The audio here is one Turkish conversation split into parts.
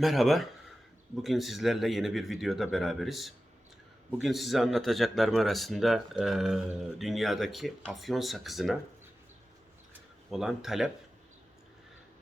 Merhaba. Bugün sizlerle yeni bir videoda beraberiz. Bugün size anlatacaklarım arasında eee, dünyadaki afyon sakızına olan talep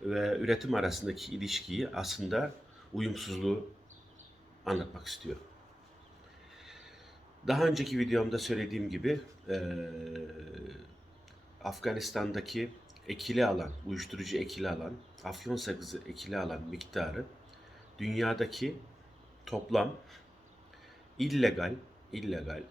ve üretim arasındaki ilişkiyi aslında uyumsuzluğu anlatmak istiyorum. Daha önceki videomda söylediğim gibi eee, Afganistan'daki ekili alan, uyuşturucu ekili alan, afyon sakızı ekili alan miktarı dünyadaki toplam illegal illegal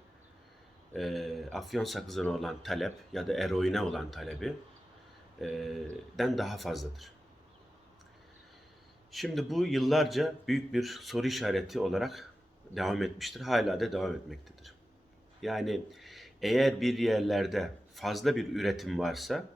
e, afyon sakızına olan talep ya da eroine olan talebi e, den daha fazladır. Şimdi bu yıllarca büyük bir soru işareti olarak devam etmiştir. Hala da devam etmektedir. Yani eğer bir yerlerde fazla bir üretim varsa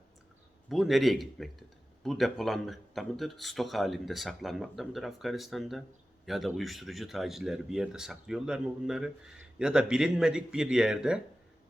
bu nereye gitmektedir? Bu depolanmakta mıdır? Stok halinde saklanmakta mıdır Afganistan'da? Ya da uyuşturucu tacirleri bir yerde saklıyorlar mı bunları? Ya da bilinmedik bir yerde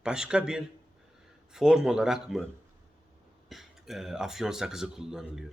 başka bir form olarak mı e, afyon sakızı kullanılıyor?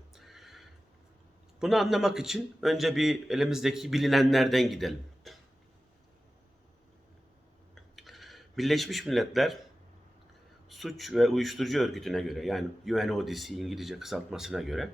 Bunu anlamak için önce bir elimizdeki bilinenlerden gidelim. Birleşmiş Milletler Suç ve Uyuşturucu Örgütü'ne göre yani UNODC İngilizce kısaltmasına göre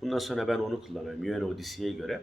bundan sonra ben onu kullanıyorum UNODC'ye göre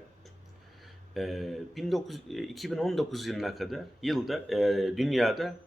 e, 19, e, 2019 yılına kadar yılda e, dünyada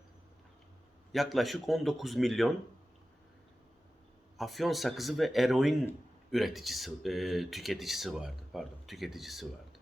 yaklaşık 19 milyon afyon sakızı ve eroin üreticisi, e, tüketicisi vardı. Pardon, tüketicisi vardı.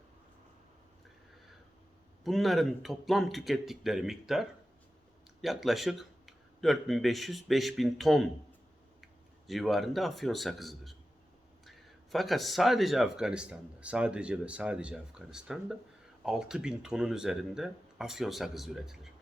Bunların toplam tükettikleri miktar yaklaşık 4500-5000 ton civarında afyon sakızıdır. Fakat sadece Afganistan'da, sadece ve sadece Afganistan'da 6000 tonun üzerinde afyon sakızı üretilir.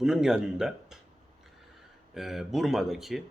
Bunun yanında e, Burma'daki,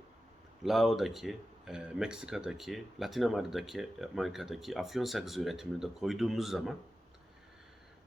Lao'daki, e, Meksika'daki, Latin Amerika'daki, Amerika'daki afyon sakızı üretimini de koyduğumuz zaman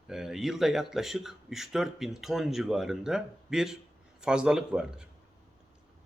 e, yılda yaklaşık 3-4 bin ton civarında bir fazlalık vardır.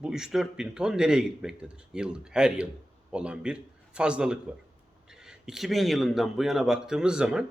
Bu 3-4 bin ton nereye gitmektedir? Yıllık, her yıl olan bir fazlalık var. 2000 yılından bu yana baktığımız zaman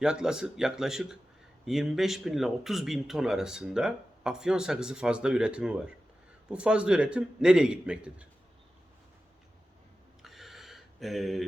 yaklaşık, yaklaşık 25 bin ile 30 bin ton arasında afyon sakızı fazla üretimi var. Bu fazla üretim nereye gitmektedir? Ee,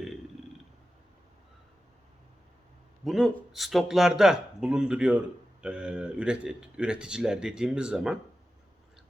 bunu stoklarda bulunduruyor e, üret, üreticiler dediğimiz zaman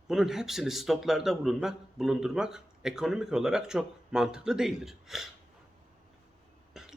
bunun hepsini stoklarda bulunmak, bulundurmak ekonomik olarak çok mantıklı değildir.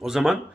O zaman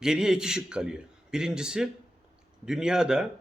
geriye iki şık kalıyor. Birincisi dünyada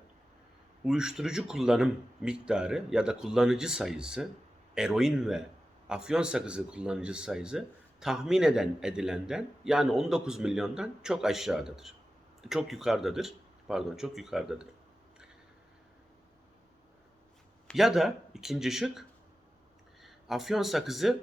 uyuşturucu kullanım miktarı ya da kullanıcı sayısı, eroin ve afyon sakızı kullanıcı sayısı tahmin eden edilenden yani 19 milyondan çok aşağıdadır. Çok yukarıdadır. Pardon çok yukarıdadır. Ya da ikinci şık afyon sakızı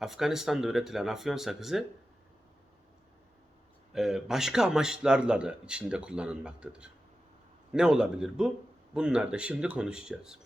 Afganistan'da üretilen afyon sakızı e, başka amaçlarla da içinde kullanılmaktadır. Ne olabilir bu? Bunlar da şimdi konuşacağız.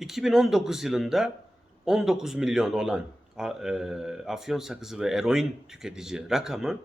...2019 yılında 19 milyon olan afyon sakızı ve eroin tüketici rakamı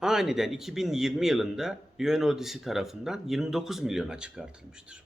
aniden 2020 yılında UNODC tarafından 29 milyona çıkartılmıştır.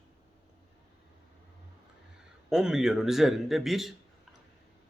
10 milyonun üzerinde bir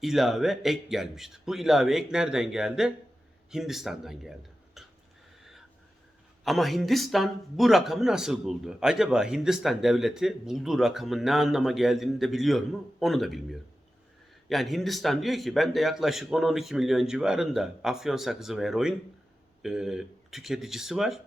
ilave ek gelmiştir. Bu ilave ek nereden geldi? Hindistan'dan geldi. Ama Hindistan bu rakamı nasıl buldu? Acaba Hindistan devleti bulduğu rakamın ne anlama geldiğini de biliyor mu? Onu da bilmiyorum. Yani Hindistan diyor ki ben de yaklaşık 10-12 milyon civarında afyon sakızı ve eroin e, tüketicisi var.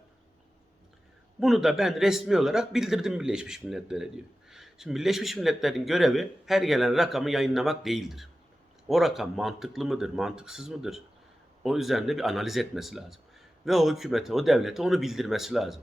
Bunu da ben resmi olarak bildirdim Birleşmiş Milletler'e diyor. Şimdi Birleşmiş Milletler'in görevi her gelen rakamı yayınlamak değildir. O rakam mantıklı mıdır, mantıksız mıdır? O üzerinde bir analiz etmesi lazım. Ve o hükümete, o devlete onu bildirmesi lazım.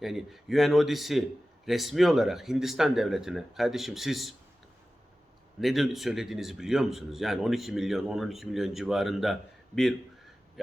Yani UNODC resmi olarak Hindistan devletine kardeşim siz ne söylediğinizi biliyor musunuz? Yani 12 milyon, 10-12 milyon civarında bir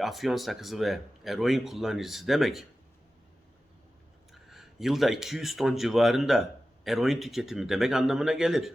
afyon sakızı ve eroin kullanıcısı demek yılda 200 ton civarında eroin tüketimi demek anlamına gelir.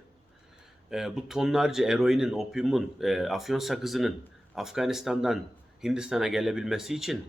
e, bu tonlarca eroinin, opiumun, e, afyon sakızının Afganistan'dan Hindistan'a gelebilmesi için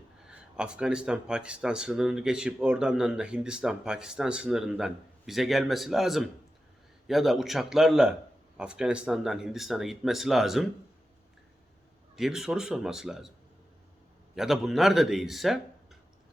Afganistan-Pakistan sınırını geçip oradan da Hindistan-Pakistan sınırından bize gelmesi lazım. Ya da uçaklarla Afganistan'dan Hindistan'a gitmesi lazım diye bir soru sorması lazım. Ya da bunlar da değilse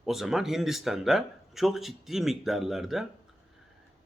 o zaman Hindistan'da çok ciddi miktarlarda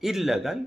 illegal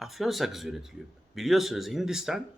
afyon sakızı üretiliyor. Biliyorsunuz Hindistan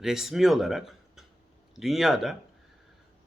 resmi olarak dünyada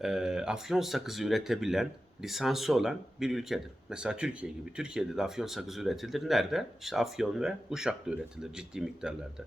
e, afyon sakızı üretebilen, lisansı olan bir ülkedir. Mesela Türkiye gibi. Türkiye'de de afyon sakızı üretilir. Nerede? İşte Afyon ve Uşak'ta üretilir ciddi miktarlarda.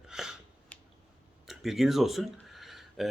Bilginiz olsun. E,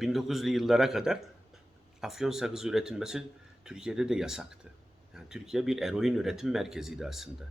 1900'lü yıllara kadar afyon sakızı üretilmesi Türkiye'de de yasaktı. Yani Türkiye bir eroin üretim merkeziydi aslında.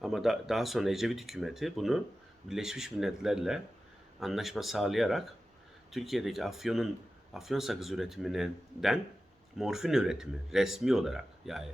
Ama da, daha sonra Ecevit hükümeti bunu Birleşmiş Milletler'le anlaşma sağlayarak Türkiye'deki afyonun afyon sakız üretiminden morfin üretimi resmi olarak yani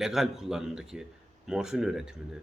legal kullanımdaki morfin üretimini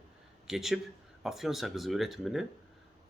geçip afyon sakızı üretimini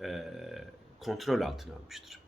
eee, kontrol altına almıştır.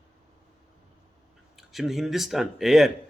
Şimdi Hindistan eğer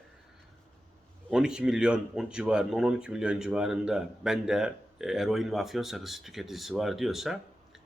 12 milyon on civarında 10-12 milyon civarında bende e, eroin ve afyon sakızı tüketicisi var diyorsa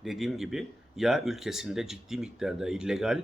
dediğim gibi ya ülkesinde ciddi miktarda illegal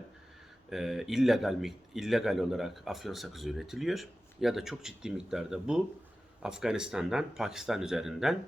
e, illegal illegal olarak afyon sakızı üretiliyor ya da çok ciddi miktarda bu Afganistan'dan Pakistan üzerinden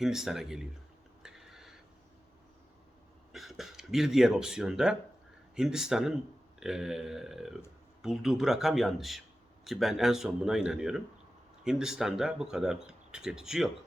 Hindistan'a geliyor. Bir diğer opsiyonda Hindistan'ın e, bulduğu bu rakam yanlış. Ki ben en son buna inanıyorum. Hindistan'da bu kadar tüketici yok.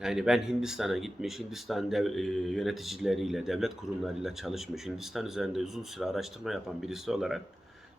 Yani ben Hindistan'a gitmiş, Hindistan dev, e, yöneticileriyle, devlet kurumlarıyla çalışmış, Hindistan üzerinde uzun süre araştırma yapan birisi olarak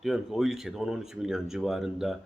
diyorum ki o ülkede 10-12 milyon civarında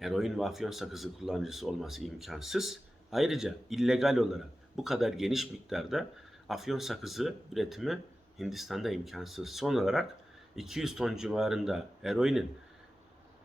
eroin ve afyon sakızı kullanıcısı olması imkansız. Ayrıca illegal olarak bu kadar geniş miktarda afyon sakızı üretimi Hindistan'da imkansız. Son olarak 200 ton civarında eroinin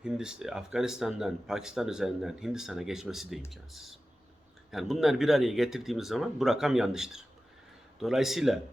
Hindistan, Afganistan'dan, Pakistan üzerinden Hindistan'a geçmesi de imkansız. Yani bunları bir araya getirdiğimiz zaman bu rakam yanlıştır. Dolayısıyla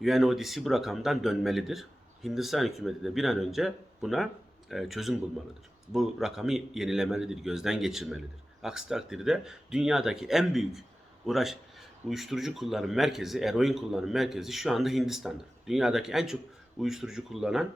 UNODC bu rakamdan dönmelidir. Hindistan hükümeti de bir an önce buna e, çözüm bulmalıdır. Bu rakamı yenilemelidir, gözden geçirmelidir. Aksi takdirde dünyadaki en büyük uğraş uyuşturucu kullanım merkezi, eroin kullanım merkezi şu anda Hindistan'dır. Dünyadaki en çok uyuşturucu kullanan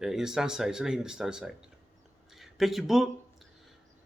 e, insan sayısına Hindistan sahiptir. Peki bu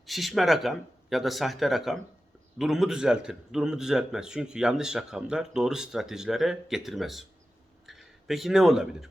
şişme rakam ya da sahte rakam durumu düzeltir. Durumu düzeltmez. Çünkü yanlış rakamlar doğru stratejilere getirmez. Peki ne olabilir?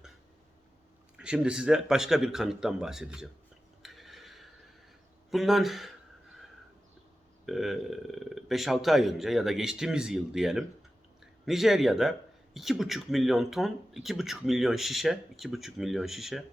Şimdi size başka bir kanıttan bahsedeceğim. Bundan e, 5-6 ay önce ya da geçtiğimiz yıl diyelim Nijerya'da 2,5 milyon ton, 2,5 milyon şişe, 2,5 milyon şişe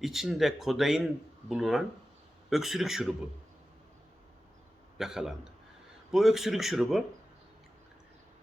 içinde kodein bulunan öksürük şurubu yakalandı. Bu öksürük şurubu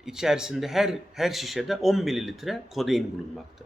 içerisinde her her şişede 10 mililitre kodein bulunmakta.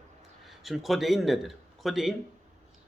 Şimdi kodein nedir? Kodein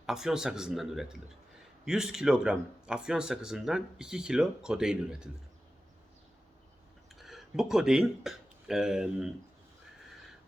afyon sakızından üretilir. 100 kilogram afyon sakızından 2 kilo kodein üretilir. Bu kodein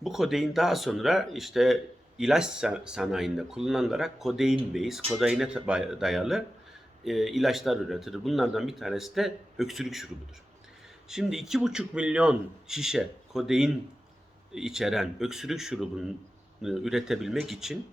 bu kodein daha sonra işte ilaç sa- sanayinde kullanılarak kodein base, kodeine dayalı e, ilaçlar üretilir. Bunlardan bir tanesi de öksürük şurubudur. Şimdi 2,5 milyon şişe kodein içeren öksürük şurubunu üretebilmek için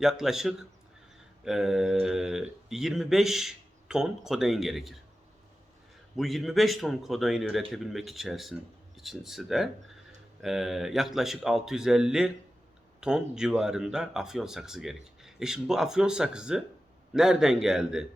yaklaşık e, 25 ton kodein gerekir. Bu 25 ton kodein üretebilmek içerisin, içinsi de e, yaklaşık 650 ton civarında afyon sakızı gerekir. E şimdi bu afyon sakızı nereden geldi?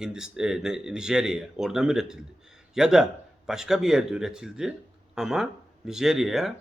Hindistan, e, Nijerya'ya. Orada mı üretildi? Ya da başka bir yerde üretildi ama Nijerya'ya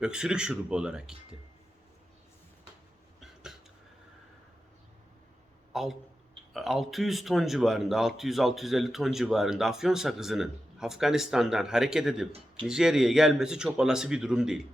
öksürük şurubu olarak gitti. Alt- 600 ton civarında, 600-650 ton civarında afyon sakızının Afganistan'dan hareket edip Nijerya'ya gelmesi çok olası bir durum değil.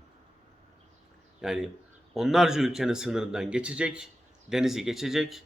Yani onlarca ülkenin sınırından geçecek, denizi geçecek,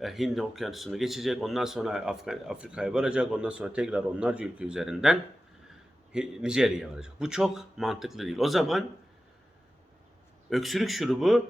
e, Hint okyanusunu geçecek, ondan sonra Afrika'ya varacak, ondan sonra tekrar onlarca ülke üzerinden Nijerya'ya varacak. Bu çok mantıklı değil. O zaman öksürük şurubu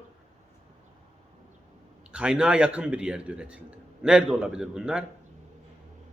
kaynağa yakın bir yerde üretildi. Nerede olabilir bunlar?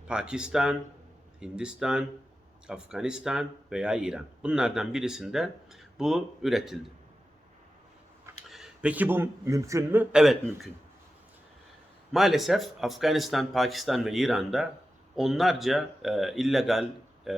Pakistan, Hindistan, Afganistan veya İran. Bunlardan birisinde bu üretildi. Peki bu mümkün mü? Evet mümkün. Maalesef Afganistan, Pakistan ve İran'da onlarca e, illegal e,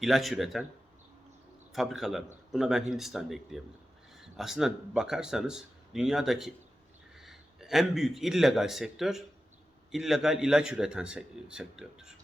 ilaç üreten fabrikalar var. Buna ben Hindistan'da ekleyebilirim. Aslında bakarsanız dünyadaki en büyük illegal sektör illegal ilaç üreten sek- sektördür.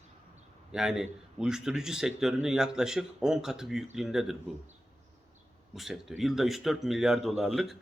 Yani uyuşturucu sektörünün yaklaşık 10 katı büyüklüğündedir bu bu sektör. Yılda 3-4 milyar dolarlık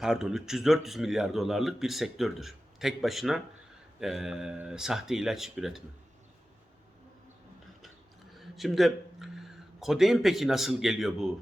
pardon 300-400 milyar dolarlık bir sektördür. Tek başına eee, sahte ilaç üretimi. Şimdi kodein peki nasıl geliyor bu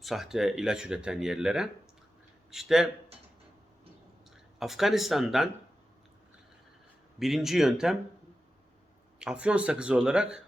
sahte ilaç üreten yerlere? İşte Afganistan'dan birinci yöntem afyon sakızı olarak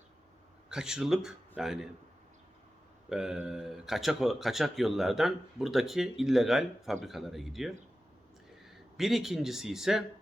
kaçırılıp yani eee, kaçak kaçak yollardan buradaki illegal fabrikalara gidiyor. Bir ikincisi ise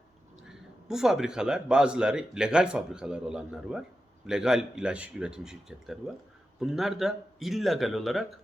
bu fabrikalar bazıları legal fabrikalar olanlar var. Legal ilaç üretim şirketleri var. Bunlar da illegal olarak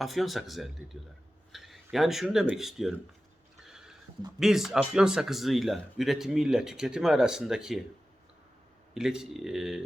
afyon sakızı elde ediyorlar. Yani şunu demek istiyorum. Biz afyon sakızıyla üretimiyle tüketimi arasındaki ilet, e,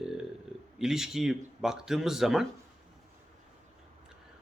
ilişkiyi baktığımız zaman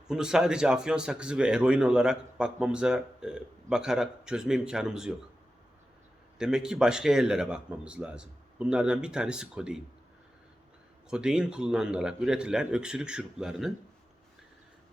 bunu sadece afyon sakızı ve eroin olarak bakmamıza e, bakarak çözme imkanımız yok. Demek ki başka yerlere bakmamız lazım. Bunlardan bir tanesi kodein. Kodein kullanılarak üretilen öksürük şuruplarının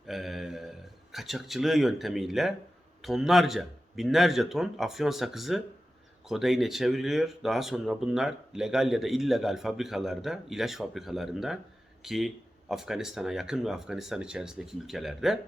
eee, kaçakçılığı yöntemiyle tonlarca, binlerce ton afyon sakızı kodeine çevriliyor. Daha sonra bunlar legal ya da illegal fabrikalarda, ilaç fabrikalarında ki Afganistan'a yakın ve Afganistan içerisindeki ülkelerde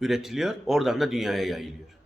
üretiliyor. Oradan da dünyaya yayılıyor.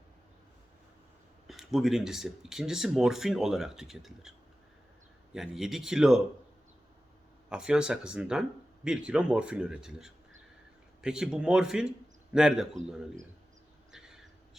Bu birincisi. İkincisi morfin olarak tüketilir. Yani 7 kilo afyon sakızından 1 kilo morfin üretilir. Peki bu morfin nerede kullanılıyor?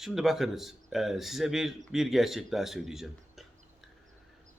Şimdi bakınız e, size bir bir gerçek daha söyleyeceğim.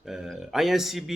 E, INCB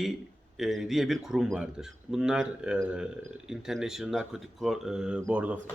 e, diye bir kurum vardır. Bunlar e, International Narcotic Co- Board of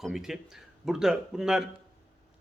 Committee. Burada bunlar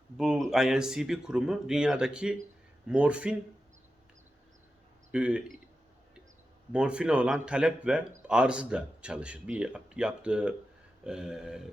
bu INCB kurumu dünyadaki morfin morfine olan talep ve arzı da çalışır. Bir yap- yaptığı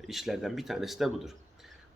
işlerden bir tanesi de budur.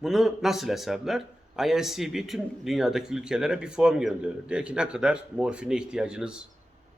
Bunu nasıl hesaplar? INCB tüm dünyadaki ülkelere bir form gönderiyor. Der ki ne kadar morfine ihtiyacınız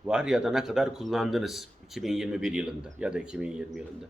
var ya da ne kadar kullandınız 2021 yılında ya da 2020 yılında.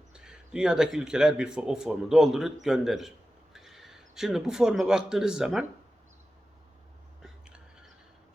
Dünyadaki ülkeler bir o formu doldurur gönderir. Şimdi bu forma baktığınız zaman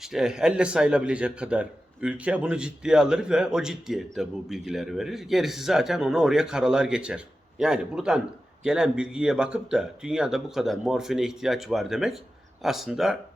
işte elle sayılabilecek kadar ülke bunu ciddiye alır ve o ciddiyette bu bilgileri verir. Gerisi zaten onu oraya karalar geçer. Yani buradan gelen bilgiye bakıp da dünyada bu kadar morfine ihtiyaç var demek aslında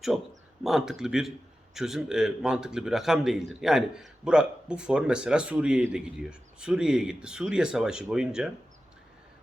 çok mantıklı bir çözüm, e, mantıklı bir rakam değildir. Yani bura, bu form mesela Suriye'ye de gidiyor. Suriye'ye gitti. Suriye Savaşı boyunca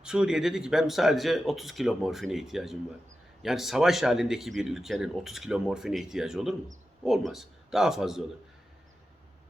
Suriye dedi ki benim sadece 30 kilo morfine ihtiyacım var. Yani savaş halindeki bir ülkenin 30 kilo morfine ihtiyacı olur mu? Olmaz. Daha fazla olur.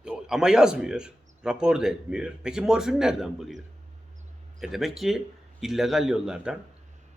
O- Ama yazmıyor. Rapor da etmiyor. Peki morfin nereden buluyor? E demek ki illegal yollardan,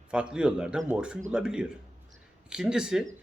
farklı yollardan morfin bulabiliyor. İkincisi,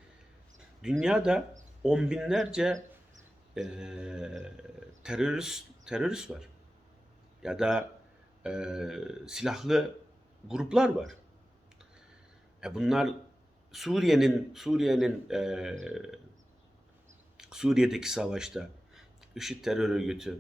dünyada on binlerce eee, terörist terörist var. Ya da eee, silahlı gruplar var. E bunlar Suriye'nin Suriye'nin eee, Suriye'deki savaşta IŞİD terör örgütü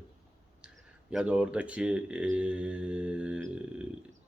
ya da oradaki eee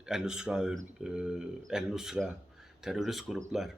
El Nusra eee, El Nusra terörist gruplar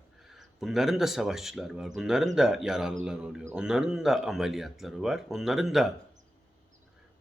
bunların da savaşçılar var. Bunların da yaralılar oluyor. Onların da ameliyatları var. Onların da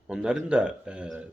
onların da eee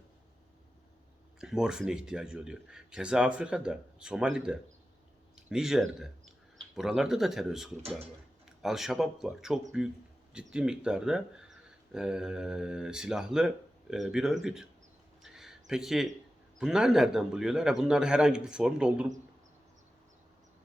morfine ihtiyacı oluyor. Keza Afrika'da, Somali'de, Nijer'de, buralarda da terörist gruplar var. Al-Şabab var. Çok büyük, ciddi miktarda eee, silahlı eee, bir örgüt. Peki bunlar nereden buluyorlar? Ha, bunlar herhangi bir form doldurup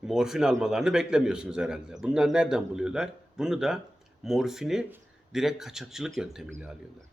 morfin almalarını beklemiyorsunuz herhalde. Bunlar nereden buluyorlar? Bunu da morfini direkt kaçakçılık yöntemiyle alıyorlar.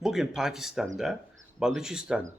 Bugün Pakistan'da Balıçistan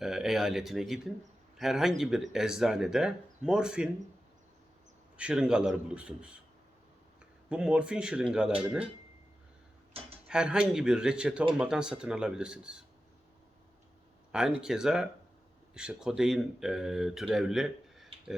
e, eyaletine gidin. Herhangi bir eczanede morfin şırıngaları bulursunuz. Bu morfin şırıngalarını herhangi bir reçete olmadan satın alabilirsiniz. Aynı keza işte kodein e, türevli e,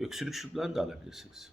öksürük şuruplarını da alabilirsiniz.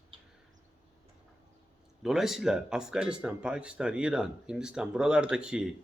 Dolayısıyla Afganistan, Pakistan, İran, Hindistan buralardaki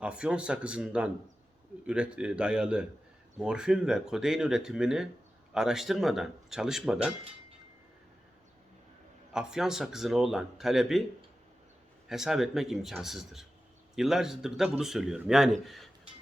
afyon sakızından üret, e, dayalı morfin ve kodein üretimini araştırmadan, çalışmadan afyon sakızına olan talebi hesap etmek imkansızdır. Yıllardır da bunu söylüyorum. Yani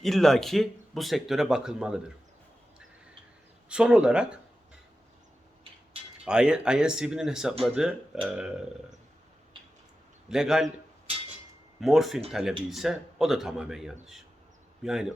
illaki bu sektöre bakılmalıdır. Son olarak INCB'nin hesapladığı e, legal morfin talebi ise o da tamamen yanlış. Yani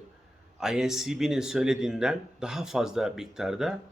INCB'nin söylediğinden daha fazla miktarda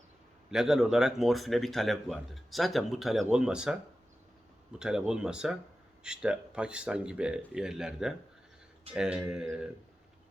legal olarak morfine bir talep vardır. Zaten bu talep olmasa bu talep olmasa işte Pakistan gibi yerlerde e,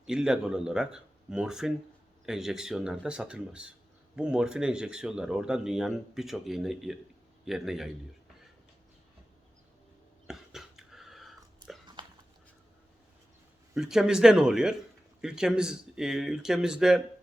illegal olarak morfin enjeksiyonlarda satılmaz. Bu morfin enjeksiyonlar oradan dünyanın birçok yerine, yerine yayılıyor. Ülkemizde ne oluyor? Ülkemiz e, ülkemizde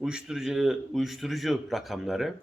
uyuşturucu uyuşturucu rakamları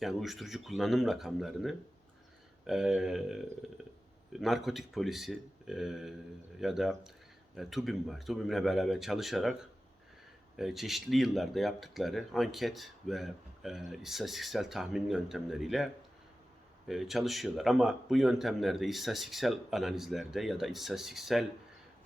yani uyuşturucu kullanım rakamlarını e, narkotik polisi e, ya da e, TÜBİM var. TÜBİM'le beraber çalışarak e, çeşitli yıllarda yaptıkları anket ve e, istatistiksel tahmin yöntemleriyle çalışıyorlar. Ama bu yöntemlerde istatistiksel analizlerde ya da istatistiksel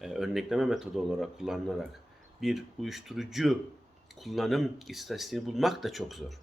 örnekleme metodu olarak kullanılarak bir uyuşturucu kullanım istatistiğini bulmak da çok zor.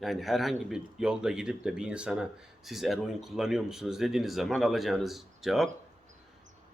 Yani herhangi bir yolda gidip de bir insana siz eroin kullanıyor musunuz dediğiniz zaman alacağınız cevap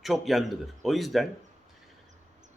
çok yanlıdır. O yüzden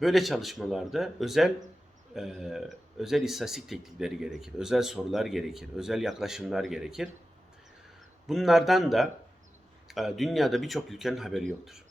böyle çalışmalarda özel e, özel istatistik teknikleri gerekir, özel sorular gerekir, özel yaklaşımlar gerekir. Bunlardan da e, dünyada birçok ülkenin haberi yoktur.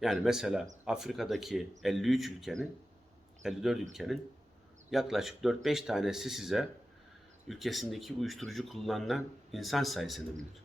Yani mesela Afrika'daki 53 ülkenin, 54 ülkenin yaklaşık 4-5 tanesi size ülkesindeki uyuşturucu kullanılan insan sayısını bilir.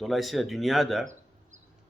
Dolayısıyla dünyada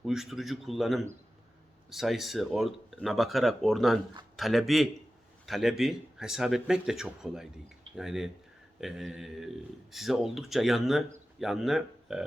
uyuşturucu kullanım sayısı ona bakarak oradan talebi talebi hesap etmek de çok kolay değil. Yani e, size oldukça yanlı yanlı e,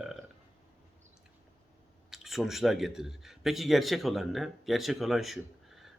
sonuçlar getirir. Peki gerçek olan ne? Gerçek olan şu.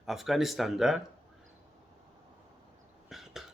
Afganistan'da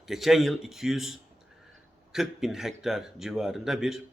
geçen yıl 240 bin hektar civarında bir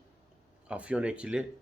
afyon ekili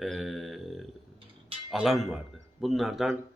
e, alan vardı. Bunlardan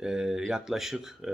e, yaklaşık e,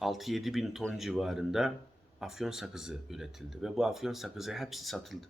6-7 bin ton civarında afyon sakızı üretildi ve bu afyon sakızı hepsi satıldı.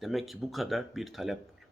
Demek ki bu kadar bir talep var.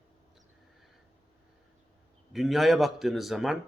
Dünyaya baktığınız zaman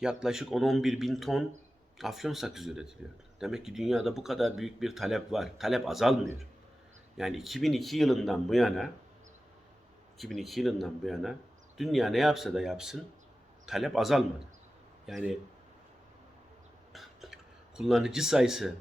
yaklaşık 10-11 bin ton afyon sakızı üretiliyor. Demek ki dünyada bu kadar büyük bir talep var. Talep azalmıyor. Yani 2002 yılından bu yana 2002 yılından bu yana dünya ne yapsa da yapsın talep azalmadı. Yani kullanıcı sayısı,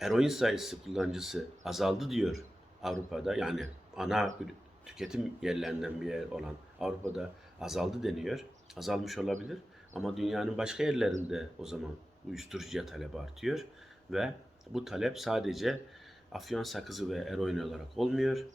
eroin sayısı kullanıcısı azaldı diyor Avrupa'da. Yani ana tüketim yerlerinden bir yer olan Avrupa'da azaldı deniyor. Azalmış olabilir. Ama dünyanın başka yerlerinde o zaman uyuşturucuya talep artıyor. Ve bu talep sadece afyon sakızı ve eroin olarak olmuyor.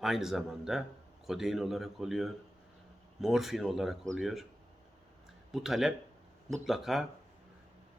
Aynı zamanda kodein olarak oluyor. Morfin olarak oluyor. Bu talep mutlaka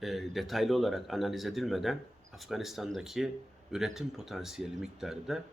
e, detaylı olarak analiz edilmeden Afganistan'daki üretim potansiyeli miktarı da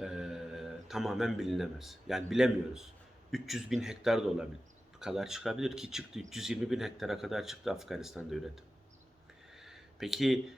e, tamamen bilinemez. Yani bilemiyoruz. 300 bin hektar da olabilir. Kadar çıkabilir ki çıktı. 320 bin hektara kadar çıktı Afganistan'da üretim. Peki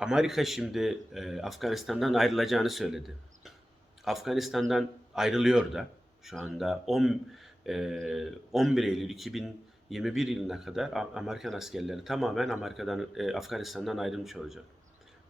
Amerika şimdi e, Afganistan'dan ayrılacağını söyledi. Afganistan'dan ayrılıyor da şu anda 10 e, 11 Eylül 21 yılına kadar Amerikan askerleri tamamen Amerika'dan e, Afganistan'dan ayrılmış olacak.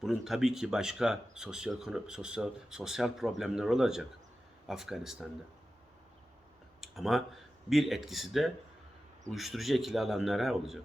Bunun tabii ki başka sosyal sosyal sosyal problemler olacak Afganistan'da. Ama bir etkisi de uyuşturucu ekili alanlara olacak.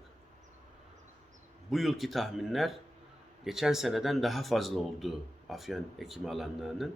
Bu yılki tahminler geçen seneden daha fazla olduğu afyon ekimi alanlarının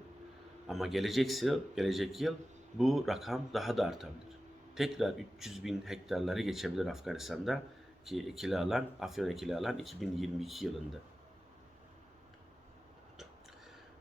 ama gelecek yıl, gelecek yıl bu rakam daha da artabilir. Tekrar 300 bin hektarları geçebilir Afganistan'da ki ekili alan, afyon ekili alan 2022 yılında.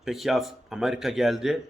Peki Af- Amerika geldi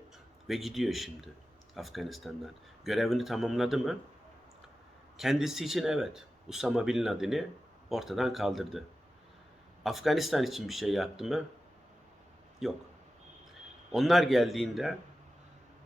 ve gidiyor şimdi Afganistan'dan. Görevini tamamladı mı? Kendisi için evet. Usama Bin Laden'i ortadan kaldırdı. Afganistan için bir şey yaptı mı? Yok. Onlar geldiğinde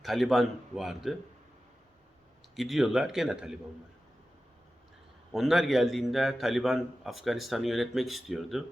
Taliban vardı. Gidiyorlar gene Taliban var. Onlar geldiğinde Taliban Afganistan'ı yönetmek istiyordu.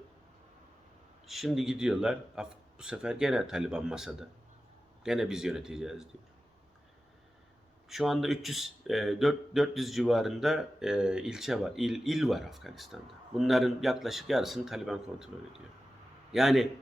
Şimdi gidiyorlar. Bu sefer gene Taliban masada. Gene biz yöneteceğiz diyor. Şu anda 300 e, 4 400 civarında e, ilçe var, il il var Afganistan'da. Bunların yaklaşık yarısını Taliban kontrol ediyor. Yani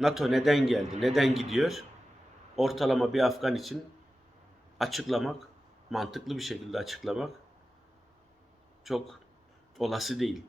NATO neden geldi, neden gidiyor? Ortalama bir Afgan için açıklamak, mantıklı bir şekilde açıklamak çok olası değil.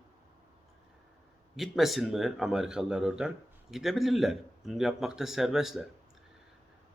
Gitmesin mi Amerikalılar oradan? Gidebilirler. Bunu yapmakta serbestler.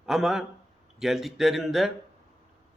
Ama geldiklerinde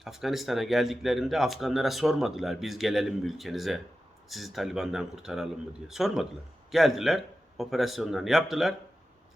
Afganistan'a geldiklerinde Afganlara sormadılar biz gelelim mi ülkenize sizi Taliban'dan kurtaralım mı diye. Sormadılar. Geldiler, operasyonlarını yaptılar.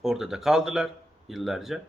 Orada da kaldılar yıllarca.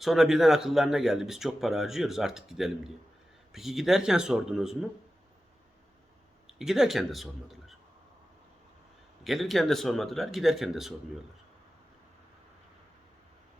Sonra birden akıllarına geldi biz çok para harcıyoruz artık gidelim diye. Peki giderken sordunuz mu? E, giderken de sormadılar. Gelirken de sormadılar, giderken de sormuyorlar.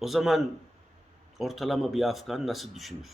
O zaman ortalama bir Afgan nasıl düşünür?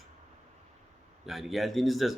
Yani geldiğinizde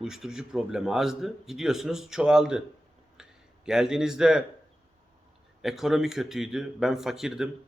uyuşturucu problemi azdı, gidiyorsunuz çoğaldı. Geldiğinizde ekonomi kötüydü, ben fakirdim.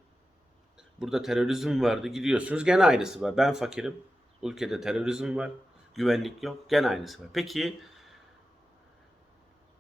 Burada terörizm vardı, gidiyorsunuz gene aynısı var. Ben fakirim, ülkede terörizm var, güvenlik yok, gene aynısı var. Peki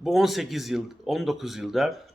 bu 18 yıl, 19 yılda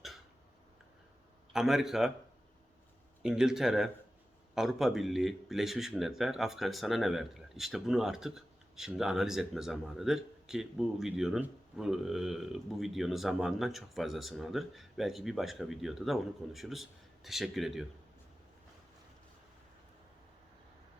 Amerika, İngiltere, Avrupa Birliği, Birleşmiş Milletler Afganistan'a ne verdiler? İşte bunu artık şimdi analiz etme zamanıdır ki bu videonun bu, e, bu videonun zamanından çok fazlasını alır. Belki bir başka videoda da onu konuşuruz. Teşekkür ediyorum.